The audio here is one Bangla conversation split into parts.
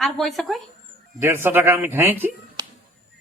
আর পয়সা কই? দেড়শো টাকা আমি খাইছি।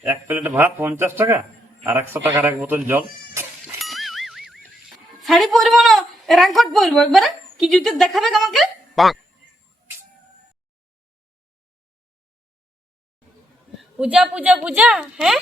এক প্লেট ভাত পঞ্চাশ টাকা আর একশো টাকার এক বোতল জল। শাড়ি পরবো না রাঙ্কট পরবো একবারে। কি জুতো দেখাবে আমাকে? পূজা পূজা পূজা হ্যাঁ?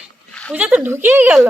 পূজা তো ঢুকিয়ে গেল।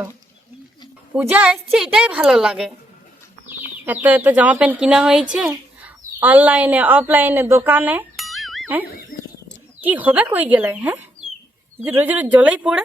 পূজা এসছে এটাই ভালো লাগে। এত এত জামা প্যান্ট কিনা হয়েছে অনলাইনে অফলাইনে দোকানে হ্যাঁ? কি হবে কই গেলে হ্যাঁ? যদি রোজ রোজ জলেই পড়ে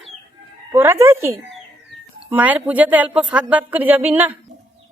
পড়া যায় কি? মায়ের পূজাতে অল্প সাত বাদ করে যাবি না?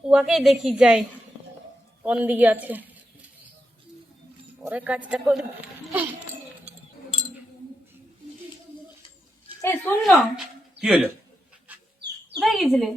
উহাকেই দেখি যাই কোন দিকে আছে। পরে কাজটা করি। এ শুন না। কি হলো? কোথায় গেছিলে?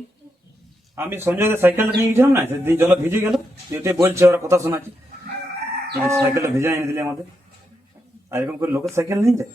আমি সঞ্জয়দের সাইকেলটা নিয়ে গেছিলাম না সেদিন জল ভিজে গেল। যেতে বলছে ওরা কথা শোনাচ্ছে। সাইকেলটা ভেজা এনে দিলে আমাদের। আর এরকম করে লোকের সাইকেল নিয়ে যায়?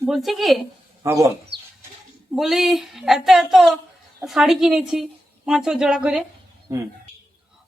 বলছি কি? হ্যাঁ বল। বলি এত এত শাড়ি কিনেছি পাঁচ জোড়া করে। হুম।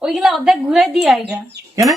ওইগুলা অর্ধেক ঘুরে দিয়ে আইগা কেন?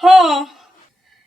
হ্যাঁ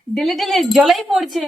ডেলি ডেলি জলেই পড়ছে।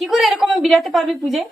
কি করে এরকম বিরাতে পারবি পুজে?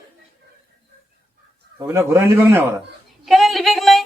ওগুলা ঘুরাই নিবে না ওরা? কেন লিবেক নাই?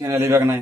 কেন লিবে নাই?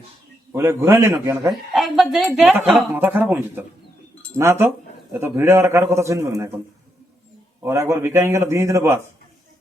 ওগুলা ঘুরাইলে না কেন খাই একবার দেখ মাথা খারাপ মাথা খারাপ হয়ে যেত। না তো এত ভিড়ে ওরা কারও কথা শুনবে না এখন। ওরা একবার বিকাই গেল দিয়ে দিল বাস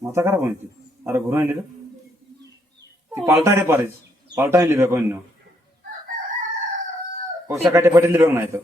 মাথা খারাপ হয়েছে। আর ঘুরাই নিবে তুই পাল্টাইতে পারিস পাল্টাই নিবে কন্য পয়সা কাটে ফাটে নিবে নাই তো।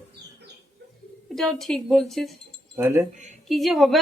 এটাও ঠিক বলছিস। তাহলে কি যে হবে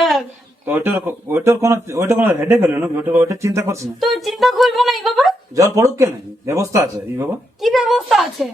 তো ওইটার ওইটার কোনো ওইটা কোনো হেডে গেল না ওইটা ওইটা চিন্তা করছিস না? তো চিন্তা করব না বাবা। জল পড়ুক কেন? ব্যবস্থা আছে এই বাবা। কি ব্যবস্থা আছে?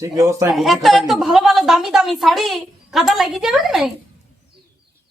ঠিক ব্যবস্থা এত এত ভালো ভালো দামি দামি শাড়ি কাদা লাগিয়ে যাবে না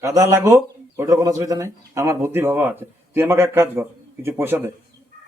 কাদা লাগো ওটার কোনো অসুবিধা নেই। আমার বুদ্ধি ভাবা আছে। তুই আমাকে এক কাজ কর কিছু পয়সা দে।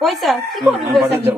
পয়সা? কি করবি আমি বাজার? যাব।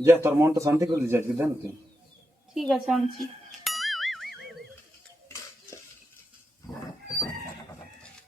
যা তোর মনটা শান্তি করে দিচ্ছে আজকে দেন তুই। ঠিক আছে আনছি।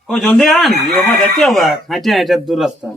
ও জলদি আন। বাবা যাচ্ছে হাঁটে হাঁটে দূর রাস্তা।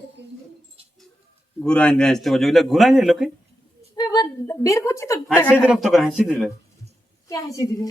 ঘুরাই আসতে ঘুরাই যায় লোকে বের করছি তো। হাসি দিল তোকে হাসি দিবে কে হাসি দিবে?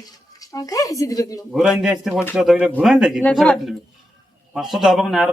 ঘুরাই দিয়ে আসতে বলছে তো ওইটা ঘুরাই দেখি পাঁচশো তো হবে না আর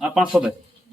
আর পাঁচশো দে।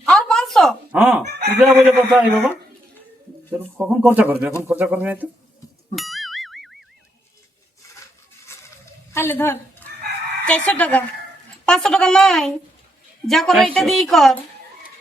আর পাঁচশো? হ্যাঁ তুই যা বলে কথা এই বাবা। কখন খরচা করবে? এখন খরচা করবে না তো? তাহলে ধর চারশো টাকা। পাঁচশো টাকা নাই। যা করো এটা? দিয়েই কর।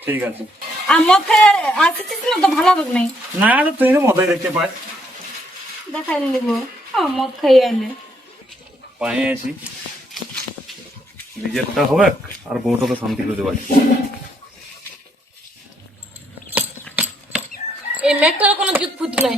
ঠিক আছে। আর মধ্যে আসিছিস না তো ভালো হবে নাই না তুই তো মজাই দেখতে পাই দেখাই নিব হ্যাঁ মদ খাই আইলে পায়ে আছি। নিজেরটা হবে আর বউটাকে শান্তি করে দেওয়া এই মেঘটার কোনো জুত ফুট নাই।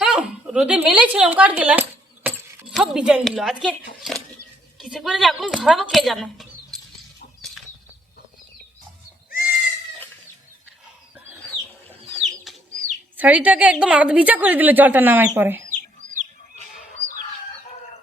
হ্যাঁ রোদে মেলেছিলাম কাট গেলা? সব বিজান দিল। আজকে কিসে করে যে এখন ধরাবো কে জানে? শাড়িটাকে একদম আধ ভিজা করে দিল জলটা নামাই পরে।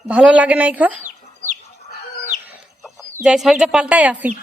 ভালো লাগে না খো। যাই, শাড়িটা পাল্টাই আসি।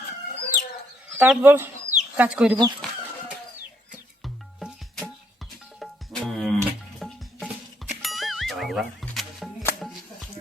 তারপর কাজ করব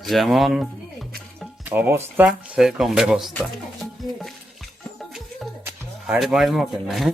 যেমন অবস্থা, সেরকম ব্যবস্থা। হার বাইরব কেন হ্যাঁ?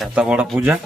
এত বড় পূজা।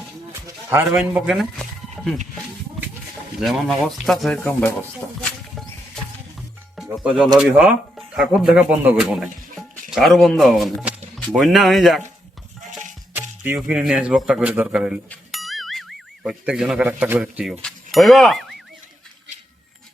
হার বাইনব কেন। যেমন অবস্থা, সেরকম ব্যবস্থা। যত জল হবি হ ঠাকুর দেখা বন্ধ করব না। কারও বন্ধ হব না। বন্যা হয়ে যাক। টিউ কিনে নিয়ে আসব একটা করে দরকার হলে। প্রত্যেক জনকের একটা করে টিউ। হইবা?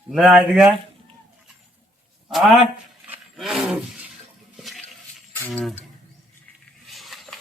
লে আয় দিকে। আয়।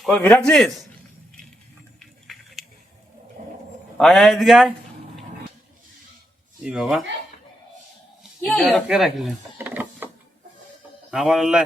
কই আয় এদিকে আয়। ই বাবা। এটা কে রাখিলে? আমার আল্লাহ।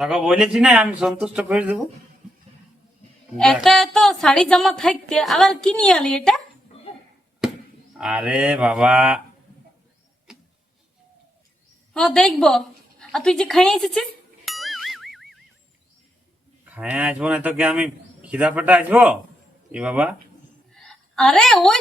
তাকে বলেছি না আমি সন্তুষ্ট করে দেবো। এত শাড়ি জামা থাকতে আবার কি নিয়ে আলি এটা? আরে বাবা। হ্যাঁ দেখব। আর তুই যে খাইয়ে এসেছিস? খায় আসব না তো কি আমি খিদা পেটে আসব? এ বাবা। আরে ওই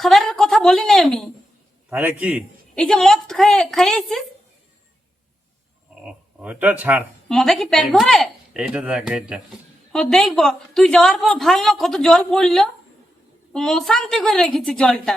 খাবারের কথা বলি না আমি। তাহলে কি? এই যে মদ খাইয়ে খাইয়ে এসেছিস ওটা ছাড়। মদে কি পেট ভরে? এইটা দেখ এইটা। ও দেখব। তুই যাওয়ার পর ভালো না কত জল পড়ল। মশান্তি করে রেখেছি জলটা।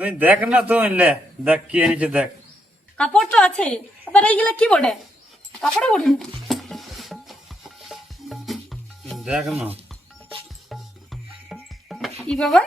তুই দেখ না তো লে দেখ কি এনেছে দেখ। কাপড় তো আছে। আবার এইগুলা কি বটে? কাপড়ে বটে। দেখ না। কি বাবা?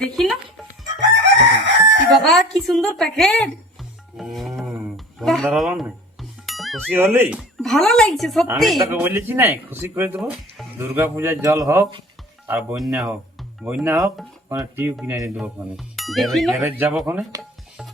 দেখি না। কি বাবা কি সুন্দর প্যাকেট। হুম, সুন্দর হলো না। খুশি হলি? ভালো লাগছে আমি তোকে বলেছি না খুশি করে দেবো। দুর্গা পূজার জল হোক আর বন্যা হোক। বন্যা হোক ওখানে টিউ কিনে এনে দেবো ওখানে গ্যারেজ যাব ওখানে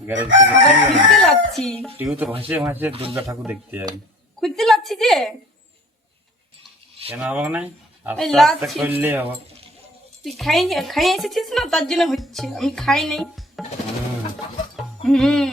গ্যারেজ থেকে টিউ লাগছি। টিউ তো ভাসে ভাসে দুর্গা ঠাকুর দেখতে যাবে। খুঁজতে লাগছি যে। কেন হবে না? আস্তে আস্তে। করলে হবে। তুই খাই খাই এসেছিস না? তার জন্য হচ্ছে। আমি খাই নাই। হুম।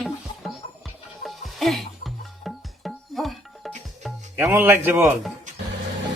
কেমন লাগছে বল?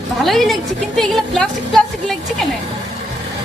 ভালোই লাগছে কিন্তু এগুলো প্লাস্টিক প্লাস্টিক লাগছে কেন?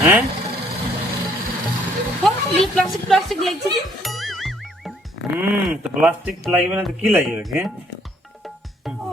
হ্যাঁ? হ্যাঁ, এগুলো প্লাস্টিক প্লাস্টিক লাগছে। হুম তো প্লাস্টিক লাগবে না তো কি লাগবে? হ্যাঁ? ও,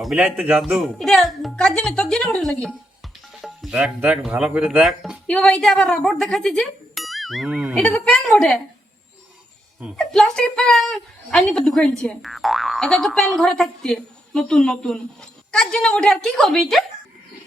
ওগুলাই তো জাদু। এটা কার জন্য? তোর জন্য উঠে নাকি? দেখ দেখ ভালো করে দেখ। কি বাবা এটা আবার রাবড় দেখাচ্ছে যে? হুম। এটা তো প্যান বটে। হুম। প্লাস্টিকের প্যান আনি ঢুকাইছে এটা তো প্যান ঘরে থাকতে। নতুন নতুন। কার জন্য বটে আর কি করবি এটা?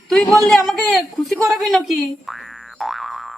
তুই বললে আমাকে খুশি করাবি নাকি?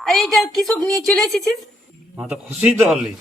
আর এইটা কি সব নিয়ে চলে এসেছিস? আমার তো খুশি তো হলি।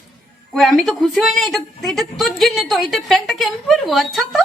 ওই আমি তো খুশি হই না এটা এটা তোর জন্য তো। এটা প্যান্টটাকে আমি পরবো? আচ্ছা তো।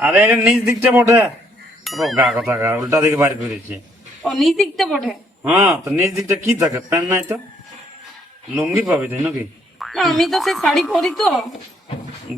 আরে এটা নিচ দিকটা বটে। গা কথা গা উল্টা দিকে বাড়ি করেছে। ও নিজ দিকতে বটে। হ্যাঁ তো নিচ দিকটা কি থাকে প্যান্ট নাই তো? লুঙ্গি পাবি তাই নাকি? না আমি তো সেই শাড়ি পরি তো।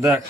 দেখ।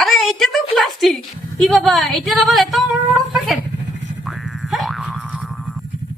আরে এটা তো প্লাস্টিক। কি বাবা এটার আবার এত বড় বড় প্যাকেট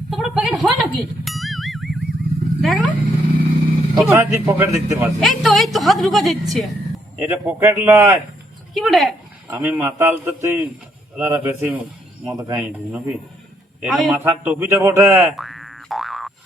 এত বড় প্যাকেট হয় নাকি? দেখ না। কোথায় তুই পকেট দেখতে পাচ্ছি এই তো এই তো হাত ঢুকা যাচ্ছে। এটা পকেট লয় কি বটে? আমি মাতাল তো তুই ওরা বেশি মদ খাইছিস নাকি? এটা মাথার টুপিটা বটে।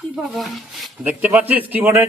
কি বাবা? দেখতে পাচ্ছিস কি বটে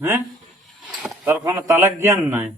হ্যাঁ? তোর কোনো তালাক জ্ঞান নাই।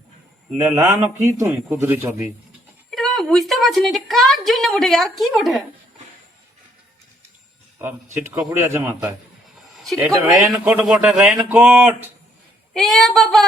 লেলানো কি তুই কুদরি চদি এটা আমি বুঝতে পারছি না এটা কার জন্য বটে? আর কি বটে? তোর আছে মাথায়। এটা রেনকোট বটে রেনকোট এ বাবা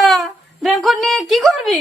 রেনকোট নিয়ে কি করবি?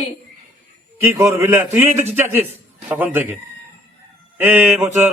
কি করবি লে? তুই তো চিচাছিস তখন থেকে। এ বছর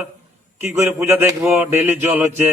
কি করে পূজা দেখব? ডেলি জল হচ্ছে।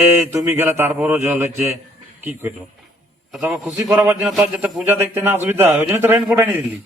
এই তুমি গেলে তারপরও জল হচ্ছে। কি করব? তো তোকে খুশি করাবার জন্য তোর যাতে পূজা দেখতে না অসুবিধা হয় ওই জন্য তো রেনকোট এনে দিলি।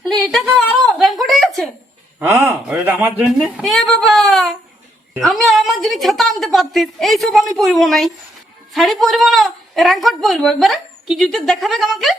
তাহলে এটা তো আরও রেনকোটে আছে হ্যাঁ ওইটা আমার জন্য? এ বাবা আমি আমার জন্য ছাতা আনতে পারতিস এইসব আমি পরবো নাই। শাড়ি পরবো না রেনকোট পরবো একবারে। কি জুতো দেখাবে আমাকে?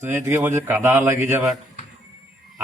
তুই এদিকে বলছিস কাদা লাগে যাবে।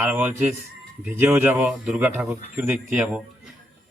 আর বলছিস ভিজেও যাব দুর্গা ঠাকুর দেখতে যাব।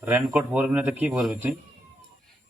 রেনকোট পরবি না তো কি পরবি তুই?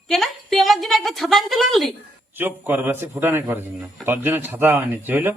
কেন? তুই আমার জন্য একটা ছাতা আনতে লাগলি চুপ কর বেশি ফুটানি করেছিস না। তোর জন্য ছাতা আনিছি হইল?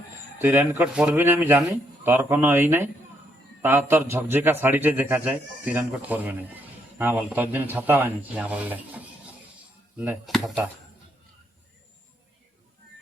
তুই রেনকোট পরবি না আমি জানি। তোর কোনো এই নাই। তা তোর ঝকঝকা শাড়িটা দেখা যায় তুই রেনকোট পরবি না। হ্যাঁ বল তোর জন্য ছাতা আনিছি হ্যাঁ বললে লে। ছাতা।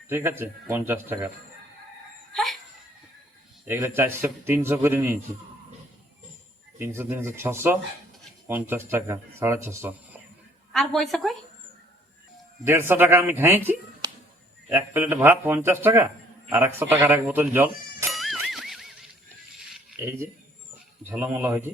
ঠিক আছে পঞ্চাশ টাকার। এগুলো চারশো তিনশো করে নিয়েছি। তিনশো তিনশো ছশো পঞ্চাশ টাকা সাড়ে ছশো। আর পয়সা কই? দেড়শো টাকা আমি খাইছি এক প্লেট ভাত পঞ্চাশ টাকা আর একশো টাকার এক বোতল জল। এই যে ঝলমলা হয়েছে।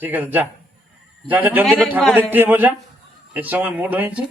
ঠিক আছে যা। যা যা জলদি করে ঠাকুর দেখতে যাব যা। এর সময় মুড হয়েছে।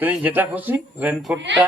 তুই যেটা খুশি রেনকোটটা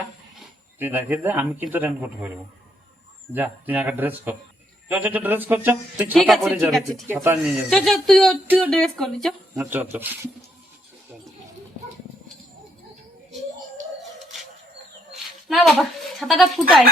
তুই দেখিয়ে দে আমি কিন্তু রেনকোট পরবো। যা তুই আগে ড্রেস কর। ড্রেস কর তুই করে যাবি। নিয়ে যাবি। তুইও তুইও ড্রেস না বাবা ছাতাটা ফুটাই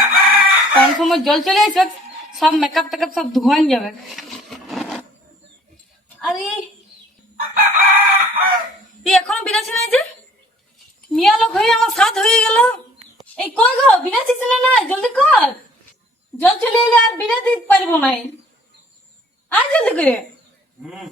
কোন সময় জল চলে আসবে সব মেকআপ টেকআপ সব ধোয়ান যাবে আরে তুই এখনও বিরাছি নাই যে মিয়া লোক হয়ে আমার সাথ হয়ে গেল এই কই গো বিরাছিস না না জলদি কর জল চলে এলে আর বিরাতে পারব নাই আয় জলদি করে হুম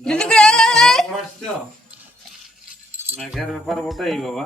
জলদি করে আয়, আয়, আয়। মেঘের ব্যাপার বটেই বাবা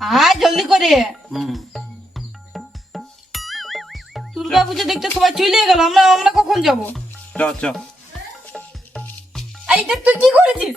আয় জলদি করে। দুর্গা পুজো দেখতে সবাই চলে গেল আমরা আমরা কখন যাব? চ চ। এইটা তুই কি করেছিস?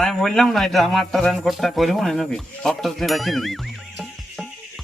আমি বললাম না এটা আমারটা রেনকোটটা করব না নাকি? সবটা তুই রাখি দিবি।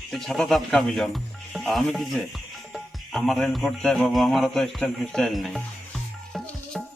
তুই ছাতা তাপকাবি আর আমি কিসে আমার রেনকোট চাই বাবু আমার তো স্টাইল ফিস্টাইল নেই।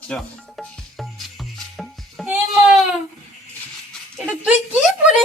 চ।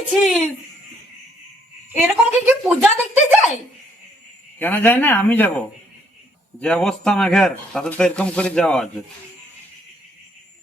কি এরকম কি কি পূজা দেখতে যায় কেন যাই না? আমি যাব। যে অবস্থা মেঘের তাতে তো এরকম করে যাওয়া আছে।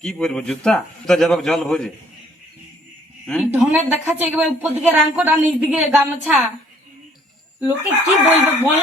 কি পরবো জুতা? জুতা যাব জল ভরে। হ্যাঁ? ঢঙের দেখাচ্ছে একেবারে উপর দিকে রাঙ্কট নিচ দিকে গামছা। লোকে কি বলবে বল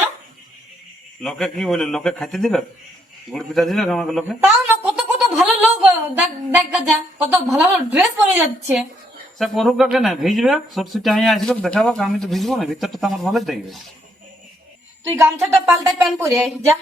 লোকে কি বলে লোকে খাইতে দিবে? গুড় পিঠা দিবে আমাকে লোকে? তাও না কত কত ভালো লোক দেখ দেখ যা কত ভালো ভালো ড্রেস পরে যাচ্ছে। সে পড়ুক কাকে না ভিজবে সুটসুটে আমি আসবে দেখাবো আমি তো ভিজবো না ভিতরটা তো আমার ভালোই দেখবে। তুই গামছাটা পাল্টাই প্যান্ট পরে আয় যা।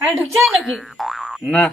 আরে ঢুকছে নাকি? না।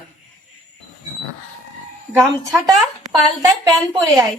গামছাটা পাল্টায় প্যান্ট পরে আয়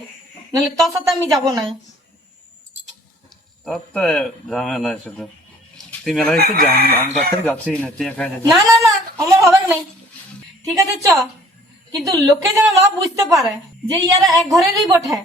নাহলে তোর সাথে আমি যাব না। তোর তো ঝামেলা শুধু। তুই মেলা দেখতে যা আমি আমি যাচ্ছি না তুই একা যাচ্ছিস না না না আমার হবে নাই। ঠিক আছে চ। কিন্তু লোকে যেন না বুঝতে পারে যে ইয়ারা এক ঘরেরই বটে।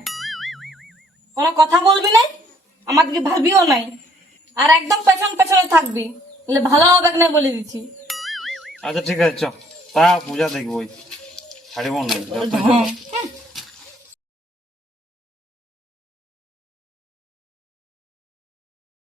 কোনো কথা বলবি নাই? আমাদেরকে ভাবিও নাই। আর একদম পেছন পেছনে থাকবি। তাহলে ভালো হবে না বলে দিচ্ছি। আচ্ছা ঠিক আছে চ। তা পূজা দেখব ওই ছাড়িব না।